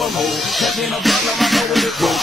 for more. That in a bottle, I know what it goes.